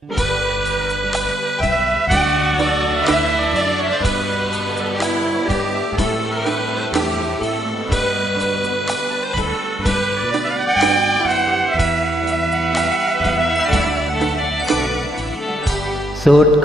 สุด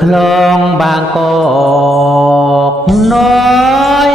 คลองบางกอกน้อย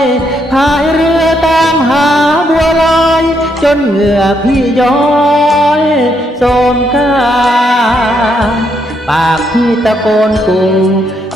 พายเรือตามหาบัวลอย จนเหงื่อพี่ย้อยโสมกา ปากพี่ตะโกนกู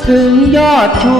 ถึงยอดชู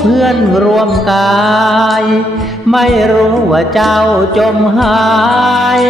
เพื่อนรวมกาย ไม่รู้ว่าเจ้าจมหาย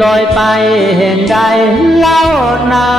ลอยไปแห่งใดเล่านา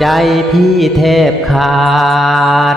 ใจพี่แทบขาด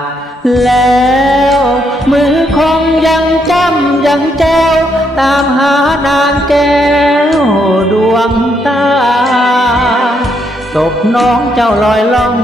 แล้วมือคงยังจำยังแจ ศพน้องเจ้าลอยล่อง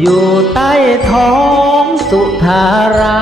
อยู่ใต้ท้องสุธารา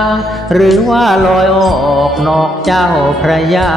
หรือว่าลอยออกนอกเจ้าพระยา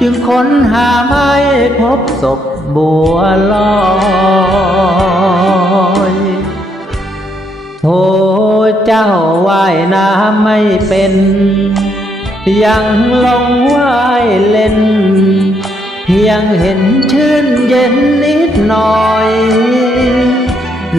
จึงค้นหาไม่พบศพบัวลอยโทเจ้าว่ายน้ำไม่เป็น ยังลงว่ายเล่นเพียงเห็นชื่นเย็นนิดหน่อย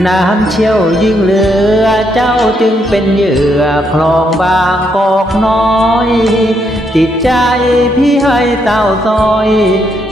น้ำเชี่ยวยิ่งเหลือเจ้าจึงเป็นเหยื่อคลองบางกอกน้อย จิตใจพี่ให้เต้าซอย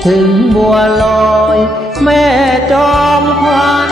ถึงบัวลอย แม่จอมควัน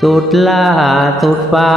สุดล่าสุดฟ้า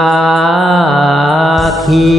เขี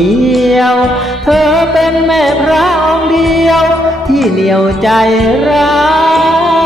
ยว เธอเป็นแม่พระองค์เดียว ที่เหนียวใจรั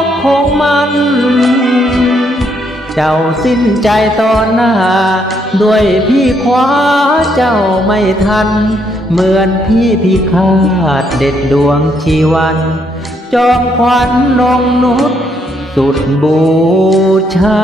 กคงมัน เจ้าสิ้นใจตอนหน้า ด้วยพี่คว้าเจ้าไม่ทัน เหมือนพี่พิฆาตเด็ดดวงชีวัน จอมควันนงนุษสุดบูชา